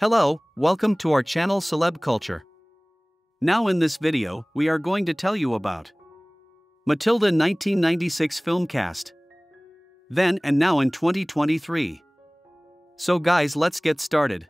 Hello, welcome to our channel Celeb Culture. Now in this video, we are going to tell you about Matilda 1996 film cast. Then and now in 2023. So guys let's get started.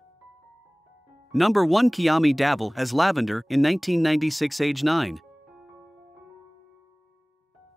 Number 1 Kiami Davael as Lavender in 1996 age 9.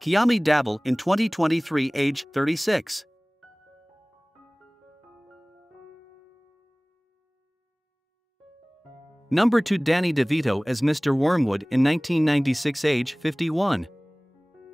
Kiami Davael in 2023 age 36. Number 2 Danny DeVito as Mr. Wormwood in 1996 age 51.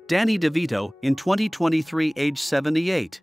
Danny DeVito in 2023 age 78.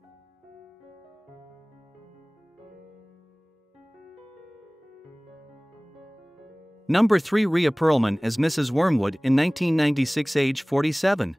Number 3 Rhea Perlman as Mrs. Wormwood in 1996 age 47.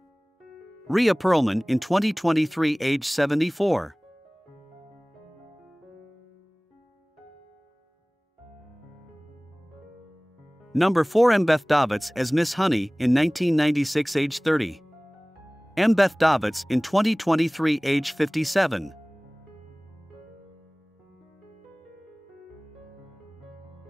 Rhea Perlman in 2023 age 74. Number 4 Embeth Davidtz as Miss Honey in 1996 age 30. Embeth Davidtz in 2023 age 57.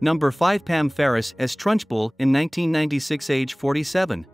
Number 5 Pam Ferris as Trunchbull in 1996 age 47.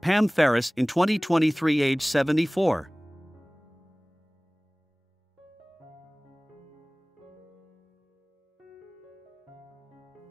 Pam Ferris in 2023 age 74.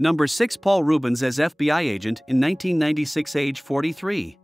Number 6 Paul Reubens as FBI agent in 1996 age 43.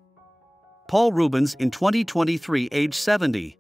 Paul Reubens in 2023 age 70.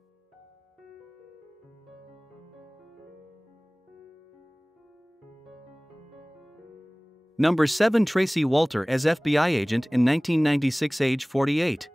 Number 7 Tracey Walter as FBI agent in 1996 age 48.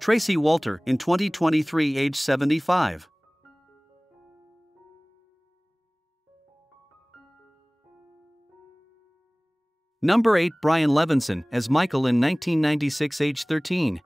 Tracey Walter in 2023 age 75. Number 8 Brian Levinson as Michael in 1996 age 13.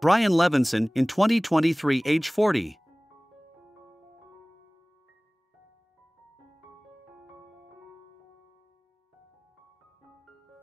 Brian Levinson in 2023 age 40.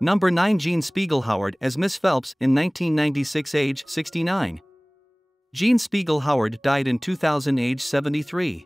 Number 9 Jean Speegle Howard as Miss Phelps in 1996 age 69. Jean Speegle Howard died in 2000 age 73.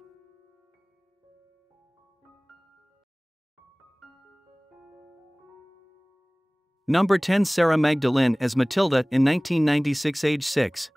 Number 10 Sara Magdalin as Matilda in 1996 age 6.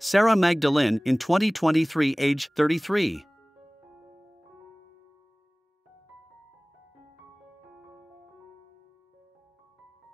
Sara Magdalin in 2023 age 33.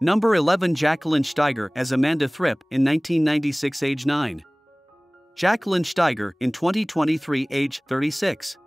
Number 11 Jacqueline Steiger as Amanda Thripp in 1996 age 9. Jacqueline Steiger in 2023 age 36.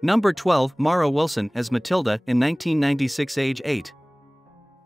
Number 12 Mara Wilson as Matilda in 1996 age 8.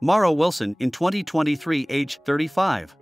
Mara Wilson in 2023 age 35.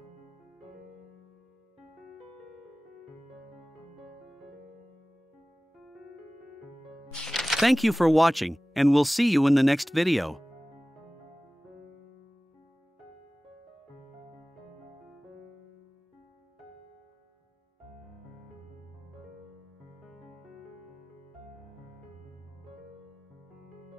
Thank you for watching, and we'll see you in the next video.